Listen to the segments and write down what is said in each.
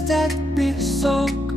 блистять пісок,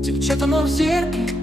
дівчата, мов зірки,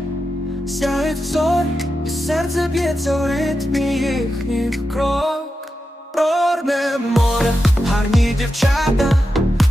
сяють зорі, і серце б'ється у ритмі їхніх крок. Чорне море, гарні дівчата,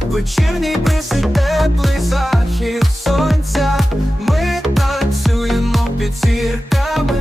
вечірній присить теплий захід сонця. Ми танцюємо під зірками.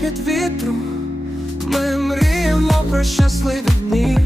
Шепіт вітру Ми мріємо про щасливі дні.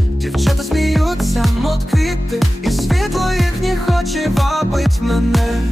Дівчата сміються, мов квіти І світло їхніх очей вабить мене.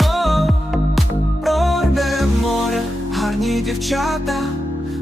О, пройде море, гарні дівчата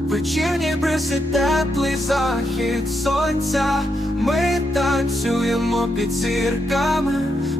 Вечірній бриз теплий захід сонця. Ми танцюємо під зірками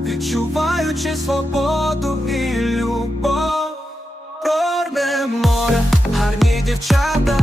Відчуваючи свободу дівчата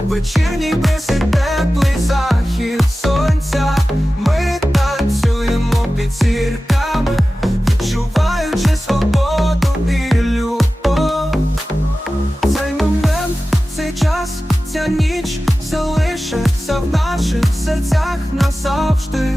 Вечірній бриз і теплий захід сонця Ми танцюємо під зірками Відчуваючи свободу і любов цей момент, цей час, ця ніч залишиться в наших серцях назавжди.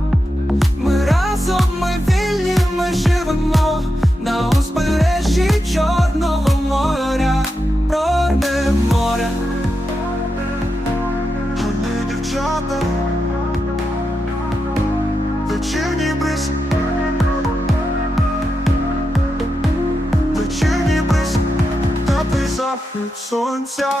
Сонця.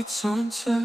Захід сонця.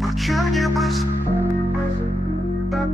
Вечірній так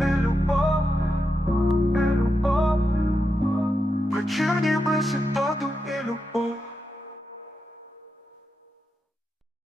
і любов, і любов. Вечірній без і